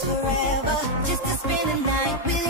Just to spend a night with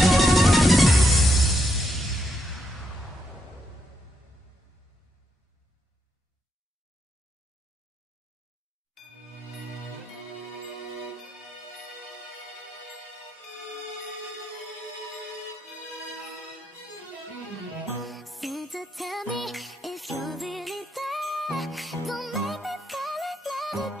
誰か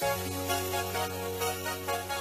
Thank you.